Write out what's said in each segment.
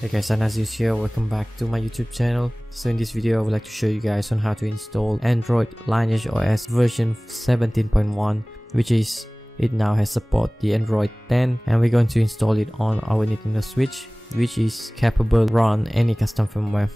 Hey guys, Anazeus here, welcome back to my YouTube channel. So in this video I would like to show you guys on how to install Android Lineage OS version 17.1 which is it now has support the Android 10 and we're going to install it on our Nintendo Switch which is capable run any custom firmware.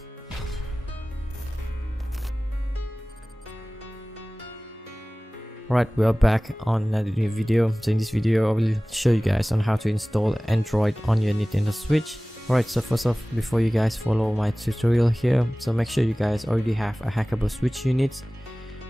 Right, we are back on another new video. So in this video I will show you guys on how to install Android on your Nintendo Switch Alright, so first off, before you guys follow my tutorial here, so make sure you guys already have a hackable switch unit.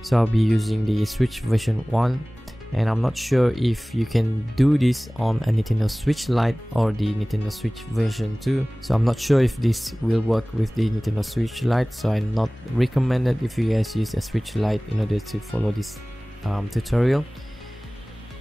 So I'll be using the Switch version 1 and I'm not sure if you can do this on a Nintendo Switch Lite or the Nintendo Switch version 2 so I'm not sure if this will work with the Nintendo Switch Lite so I'm not recommended if you guys use a Switch Lite in order to follow this um, tutorial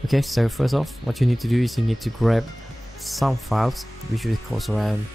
okay so first off what you need to do is you need to grab some files which will cost around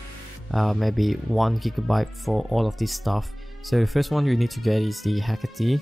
uh, maybe one gigabyte for all of this stuff. So the first one you need to get is the Hekate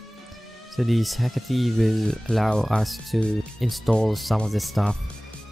so this Hekate will allow us to install some of the stuff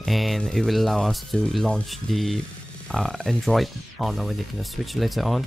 and it will allow us to launch the uh, Android on our Nintendo Switch later on.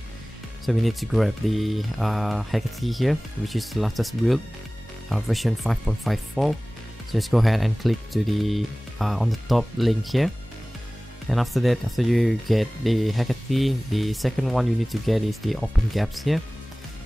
So we need to grab the uh, Hekate here which is the latest build uh, version 5.54 so just go ahead and click to the uh, on the top link here and after that after you get the Hekate the second one you need to get is the Open GApps here.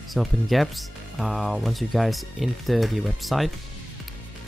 So Open GApps uh, once you guys enter the website.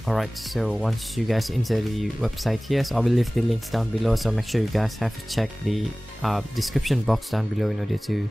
Alright so once you guys enter the website here so I will leave the links down below. So make sure you guys have to check the uh, description box down below in order to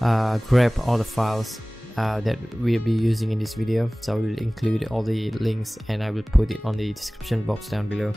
uh, grab all the files uh, that we'll be using in this video. So I will include all the links and I will put it on the description box down below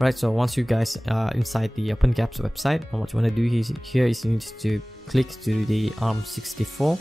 right so once you guys are inside the Open GApps website and what you want to do is, here is you need to click to the arm64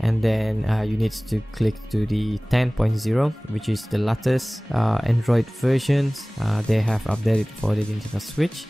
and then uh, you need to click to the 10.0 which is the latest uh, android versions. Uh, they have updated for the nintendo switch.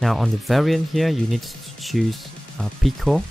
Now on the variant here you need to choose uh, pico.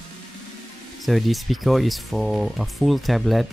So this pico is for a full tablet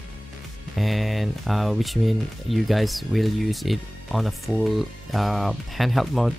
and uh, which means you guys will use it on a full uh, handheld mode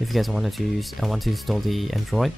if you guys wanted to use I want to install the Android.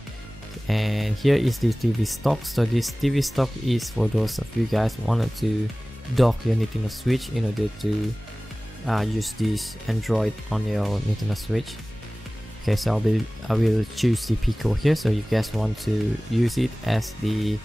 And here is the TV stock. So this TV stock is for those of you guys wanted to dock your Nintendo Switch in order to uh, use this Android on your Nintendo Switch. Okay so I'll be I will choose the Pico here. So you guys want to use it as the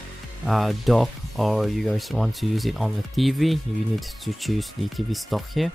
uh, dock or you guys want to use it on the TV you need to choose the TV stock here.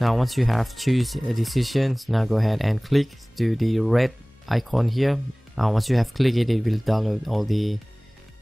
Now once you have choose a decision now go ahead and click to the red icon here. Uh, once you have clicked it it will download all the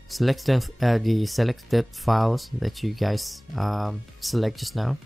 selected uh, the selected files that you guys um, select just now.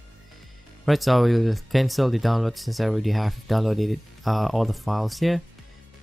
Right so I will cancel the download since I already have downloaded uh, all the files here.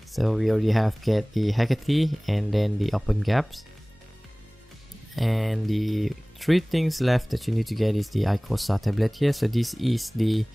So we already have get the Hekate and then the Open GApps and the three things left that you need to get is the icosa tablet here. So this is the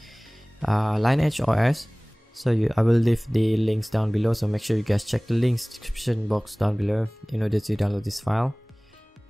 uh, Lineage OS so you, I will leave the links down below. So make sure you guys check the links description box down below in order to download this file.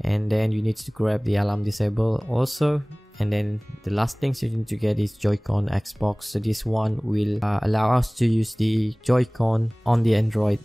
And then you need to grab the alarm disable also. And then the last things you need to get is Joy-Con Xbox. So this one will uh, allow us to use the Joy-Con on the Android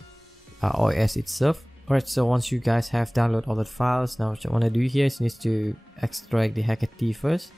uh, OS itself Alright, so once you guys have downloaded all the files, now what you want to do here is you need to extract the Hekate first.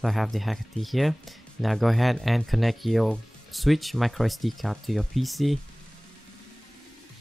So I have the Hekate here. Now go ahead and connect your Switch micro SD card to your PC.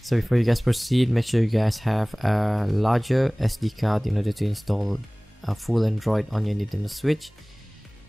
So before you guys proceed, make sure you guys have a larger SD card in order to install a full Android on your Nintendo Switch.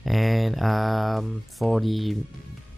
And um, for the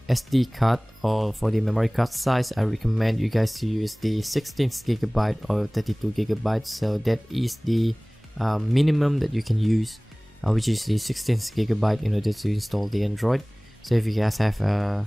SD card or for the memory card size I recommend you guys to use the 16 gigabyte or 32 gigabyte. So that is the uh, minimum that you can use uh, which is the 16 gigabyte in order to install the Android. So if you guys have uh,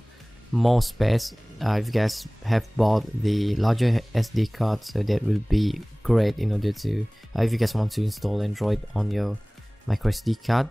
more space uh, if you guys have bought the larger SD card so that will be great in order to uh, if you guys want to install Android on your micro SD card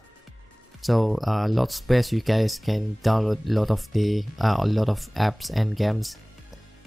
so a uh, lot space you guys can download a lot of the uh, a lot of apps and games.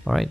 All right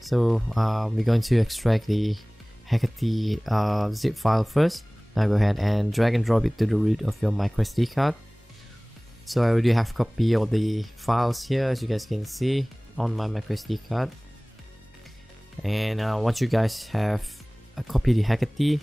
so uh, we're going to extract the Hekate uh, zip file first. Now go ahead and drag and drop it to the root of your micro SD card. So I already have copy of the files here as you guys can see on my micro SD card. And uh, once you guys have uh, copied the Hekate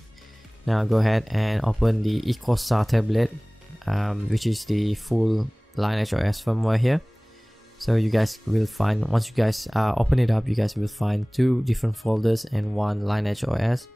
now go ahead and open the icosa tablet um, which is the full Lineage OS firmware here. So you guys will find once you guys uh, open it up you guys will find two different folders and one Lineage OS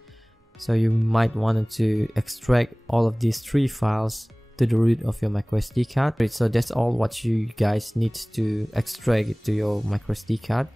so you might want to extract all of these three files to the root of your microSD card. So that's all what you guys need to extract to your microSD card.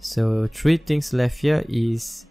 So three things left here is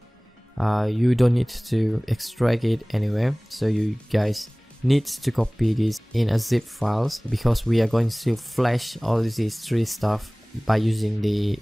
uh, you don't need to extract it anywhere. So you guys need to copy this in a zip files because we are going to flash all these three stuff by using the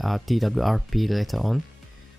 uh, TWRP later on.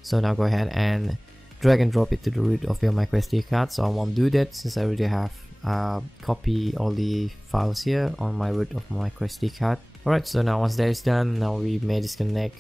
So now go ahead and drag and drop it to the root of your microSD card. So I won't do that since I already have uh, copy all the files here on my root of my microSD card. Alright so now once that is done now we may disconnect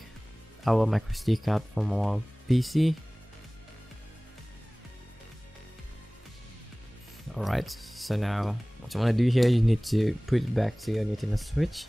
our microSD card from our PC alright so now what you want to do here you need to put it back to your Nintendo Switch.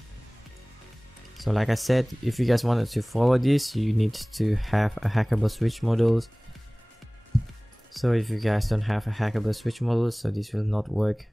So like I said if you guys wanted to follow this you need to have a hackable switch models so if you guys don't have a hackable switch model so this will not work.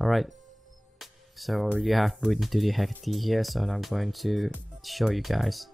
Alright so you have put into the Hekate here so I'm going to show you guys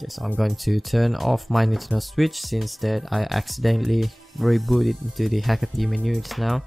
okay so I'm going to turn off my Nintendo Switch since that I accidentally rebooted into the Hekate menu just now.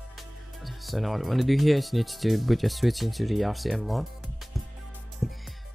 So now what I want to do here is need to boot your switch into the RCM mode.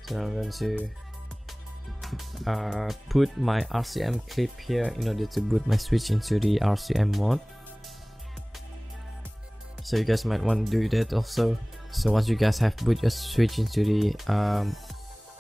So now I'm going to uh, put my RCM clip here in order to boot my switch into the RCM mode. So you guys might want to do that also. So once you guys have boot your switch into the um,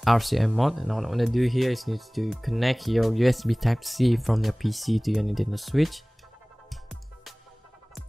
RCM mode and what I want to do here is need to connect your USB type C from your PC to your Nintendo Switch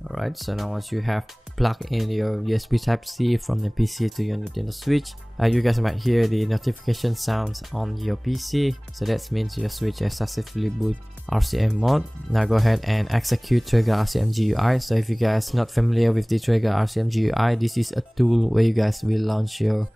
alright so now once you have plugged in your USB type C from the PC to your Nintendo Switch uh, you guys might hear the notification sounds on your PC so that means your Switch has successfully boot RCM mode. Now go ahead and execute TegraRcmGUI. So if you guys not familiar with the TegraRcmGUI, this is a tool where you guys will launch your,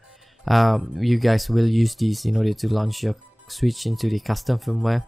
um, you guys will use this in order to launch your switch into the custom firmware.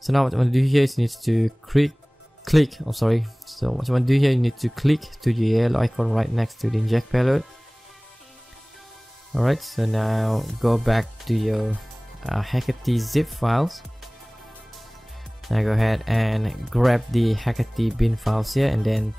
So now what I want to do here is you need to click, click, oh sorry. So what you want to do here, you need to click to the yellow icon right next to the inject payload. Alright, so now go back to your uh, zip files now go ahead and grab the Hekate bin files here and then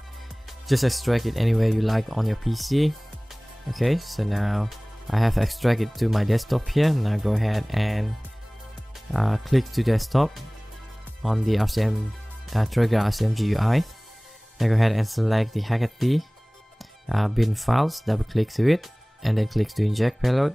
just extract it anywhere you like on your PC okay so now I have extracted to my desktop here. Now go ahead and uh, click to desktop on the RCM uh, TegraRcmGUI now go ahead and select the Hekate uh, bin files double click to it and then click to inject payload.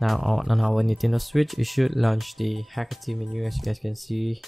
Now on our Nintendo Switch it should launch the Hekate menu as you guys can see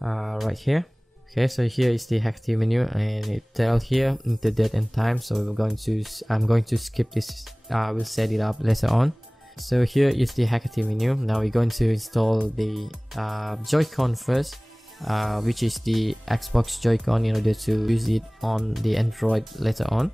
uh, right here okay so here is the Hekate menu and it tells here the date and time so we're going to i'm going to skip this uh, we'll set it up later on. So here is the Hekate menu. Now we're going to install the uh, joy-con first uh, which is the xbox joy-con in order to use it on the android later on.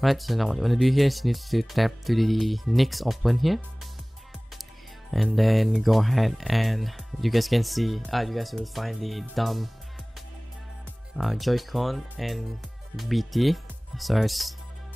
Right so now what you want to do here is you need to tap to the Nyx open here. And then go ahead and you guys can see uh, you guys will find the dumb uh, joy-con and bt so i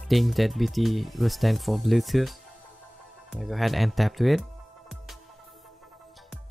think that bt will stand for bluetooth. I'll go ahead and tap to it.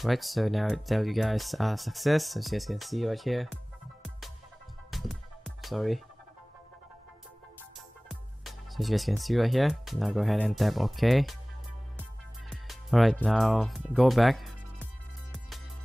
Right so now it tell you guys uh, success. As you guys can see right here. Sorry. So as you guys can see right here now go ahead and tap ok. All right now go back.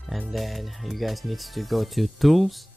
And then you guys need to go to tools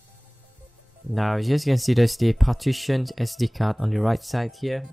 now as you can see there's the partition sd card on the right side here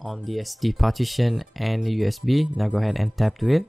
on the sd partition and usb now go ahead and tap to it.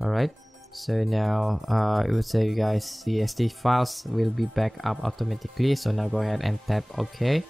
All right so now uh, it will say you guys the sd files will be back up automatically. So now go ahead and tap ok.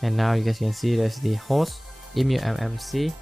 And now you guys can see there's the host emummc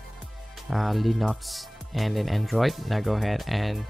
uh, Linux and then Android. Now go ahead and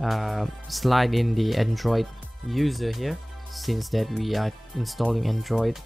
uh, slide in the Android user here since that we are installing Android.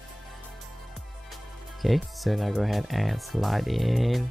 Okay so now go ahead and slide in.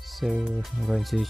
So I'm going to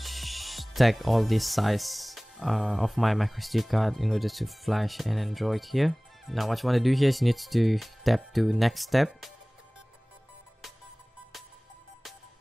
check all this size uh, of my microSD card in order to flash an Android here. Now what you want to do here is you need to tap to next step.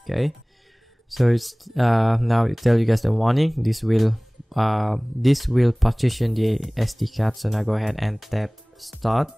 Okay so it's uh, now it tell you guys the warning. This will uh, this will partition the SD card so now go ahead and tap start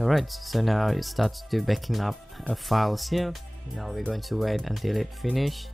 Alright, so now it starts to backing up a files here. Now we're going to wait until it finish.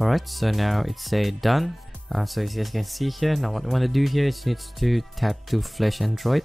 Alright, so now it's say done. Uh, so as you guys can see here, now what we want to do here is need to tap to flash Android.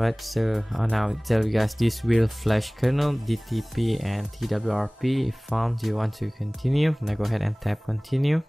Right, so uh, now tell you guys this will flash kernel, DTB and TWRP. If found you want to continue, now go ahead and tap continue.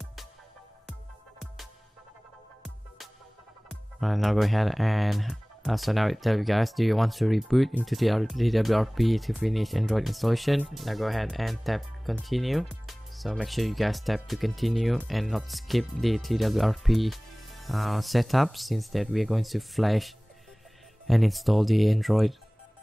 uh, now go ahead and uh, so now it tell you guys do you want to reboot into the TWRP to finish Android installation now go ahead and tap continue so make sure you guys tap to continue and not skip the TWRP uh, setup since that we are going to flash and install the Android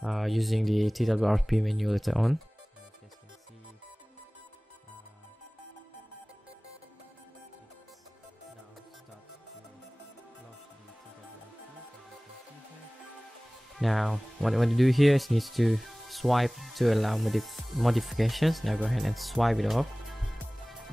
uh, using the TWRP menu later on. Now what I want to do here is needs to swipe to allow modif modifications. Now go ahead and swipe it off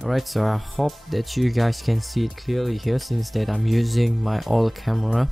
alright so I hope that you guys can see it clearly here since that I'm using my old camera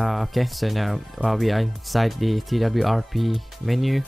uh, okay so now uh, we are inside the TWRP menu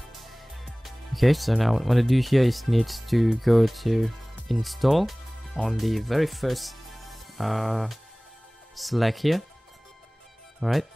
okay so now what I want to do here is need to go to install on the very first uh, select here Alright,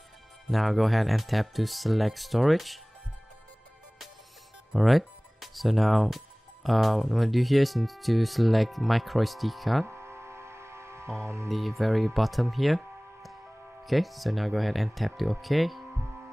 now go ahead and tap to select storage. Alright, so now uh, what I'm to do here is to select micro SD card on the very bottom here. Okay, so now go ahead and tap to OK.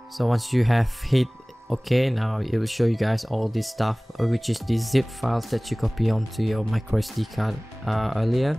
So once you have hit OK, now it will show you guys all this stuff, uh, which is the zip files that you copy onto your micro SD card uh, earlier.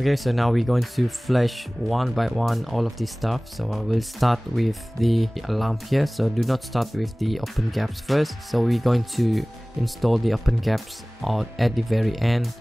Okay so now we're going to flash one by one all of this stuff. So I will start with the alarm here. So do not start with the Open GApps first. So we're going to install the Open GApps on at the very end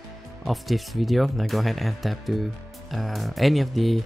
of this video. Now go ahead and tap to uh, any of the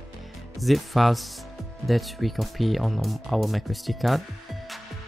zip files that we copy on, our microSD card.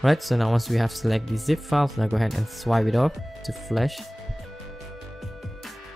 Right so now once we have select the zip files now go ahead and swipe it up to flash.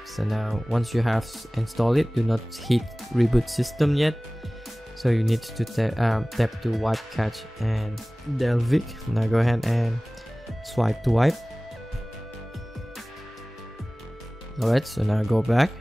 So now once you have installed it do not hit reboot system yet. So you need to ta um, tap to wipe cache and Dalvik now go ahead and swipe to wipe. Alright so now go back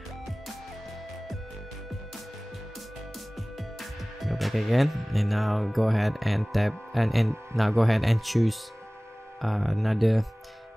back again and now go ahead and tap and, and now go ahead and choose uh, another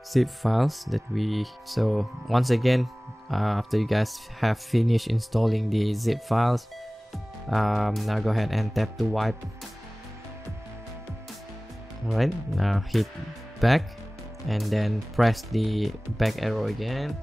zip files that we so once again uh, after you guys have finished installing the zip files um, now go ahead and tap to wipe. Alright now hit back and then press the back arrow again.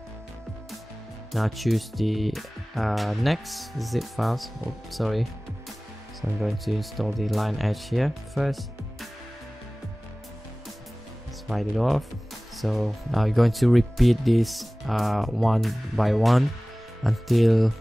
Now choose the uh, next zip files. Oh sorry so I'm going to install the Lineage here first. Slide it off. So now you're going to repeat this uh, one by one until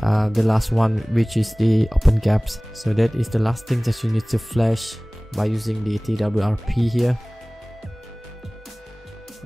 uh, the last one which is the Open GApps. So that is the last thing that you need to flash by using the TWRP here.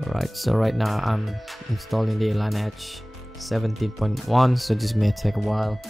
Alright so right now I'm installing the Lineage 17.1 so this may take a while.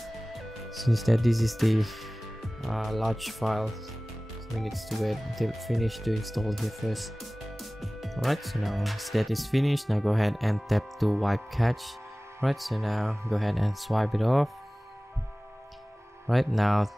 Since that this is the uh, large file so we need to wait until finished to install here first Alright, so now that is finished, now go ahead and tap to wipe cache. Right, so now go ahead and swipe it off. Right, now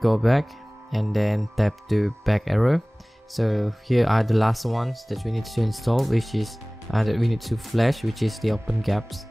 go back and then tap to back arrow. So here are the last ones that we need to install, which is uh, that we need to flash, which is the Open GApps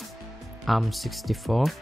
ARM64.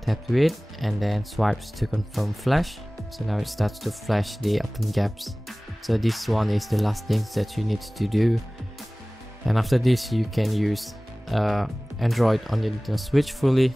Tap to it and then swipes to confirm flash. So now it starts to flash the Open GApps. So this one is the last thing that you need to do. And after this you can use uh, Android on your Nintendo Switch fully.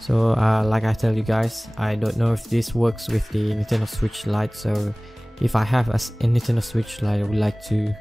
So uh, like I tell you guys I don't know if this works with the Nintendo Switch Lite. So if I have a, a Nintendo Switch Lite I would like to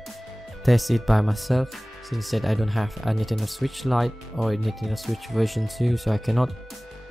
test it by myself since that I don't have a Nintendo Switch Lite or a Nintendo Switch version 2 so I cannot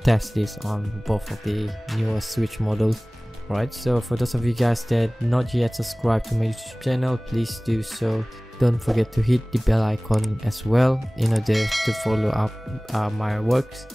test this on both of the newer Switch models. Right so for those of you guys that not yet subscribed to my youtube channel please do so. Don't forget to hit the bell icon as well in order to follow up uh, my works.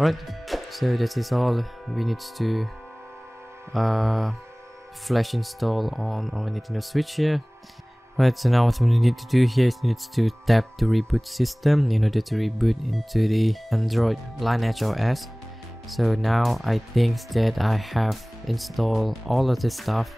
Alright so that is all we need to uh, flash install on our Nintendo Switch here right so now what we need to do here is need to tap the reboot system in order to reboot into the Android Lineage OS so now I think that I have installed all of this stuff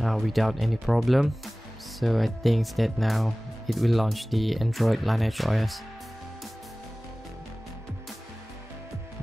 uh, without any problem. So I think that now it will launch the Android Lineage OS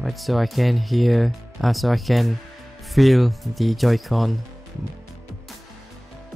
right so I can hear uh, so I can feel the Joy-Con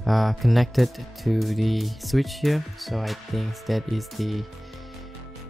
uh, connected to the switch here. So I think that is the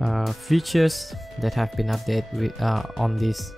uh, features that have been updated with, uh, on this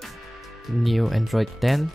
new Android 10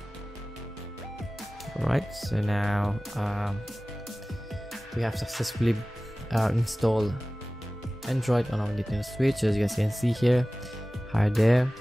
alright so now um, we have successfully uh, installed Android on our Nintendo Switch as you guys can see here. Hi there.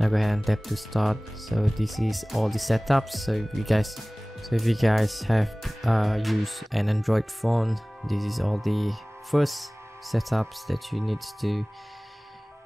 Now go ahead and tap to start. So this is all the setups so you guys so if you guys have uh, used an Android phone this is all the first setups that you need to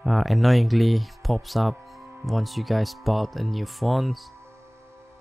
uh, annoyingly pops up once you guys bought a new phone.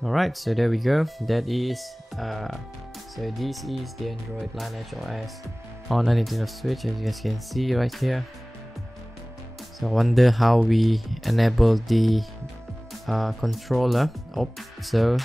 All right so there we go. That is uh, so this is the android lineage os on a nintendo switch as you guys can see right here. So i wonder how we enable the uh, controller. Oh so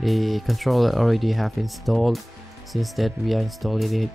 the controller already have installed. Since that we are installing it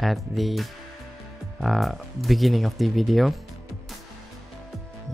at the uh, beginning of the video.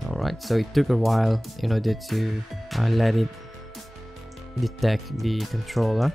Alright so it took a while in order to uh, let it detect the controller.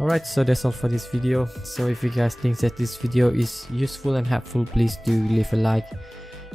Alright so that's all for this video. So if you guys think that this video is useful and helpful please do leave a like.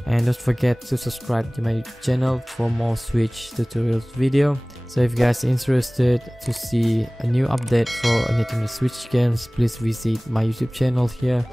And don't forget to subscribe to my channel for more switch tutorials video so if you guys are interested to see a new update for Nintendo Switch games please visit my YouTube channel here.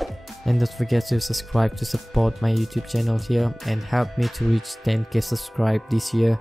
And don't forget to subscribe to support my youtube channel here and help me to reach 10k subscribe this year.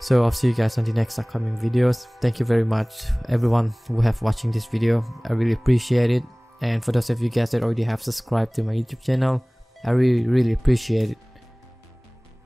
So i'll see you guys on the next upcoming videos. Thank you very much everyone who have watching this video. I really appreciate it. And for those of you guys that already have subscribed to my youtube channel i really really appreciate it.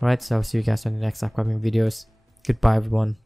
Alright so i'll see you guys on the next upcoming videos. Goodbye everyone